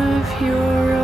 of your